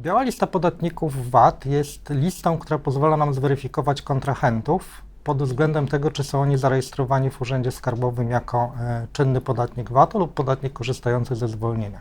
Biała lista podatników VAT jest listą, która pozwala nam zweryfikować kontrahentów pod względem tego, czy są oni zarejestrowani w Urzędzie Skarbowym jako e, czynny podatnik VAT-u lub podatnik korzystający ze zwolnienia.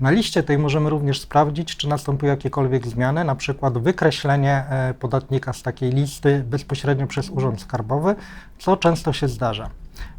Na liście tej możemy również sprawdzić, czy nastąpiły jakiekolwiek zmiany, na przykład wykreślenie e, podatnika z takiej listy bezpośrednio przez Urząd Skarbowy, co często się zdarza.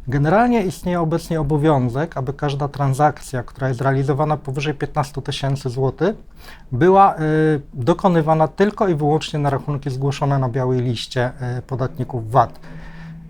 Generalnie istnieje obecnie obowiązek, aby każda transakcja, która jest realizowana powyżej 15 tysięcy złotych, była y, dokonywana tylko i wyłącznie na rachunki zgłoszone na białej liście y, podatników VAT.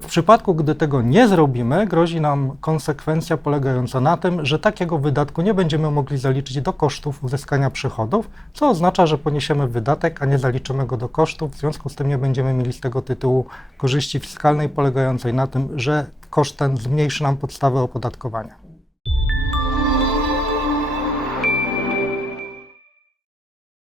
W przypadku, gdy tego nie zrobimy, grozi nam konsekwencja polegająca na tym, że takiego wydatku nie będziemy mogli zaliczyć do kosztów uzyskania przychodów, co oznacza, że poniesiemy wydatek, a nie zaliczymy go do kosztów, w związku z tym nie będziemy mieli z tego tytułu korzyści fiskalnej polegającej na tym, że koszt ten zmniejszy nam podstawę opodatkowania.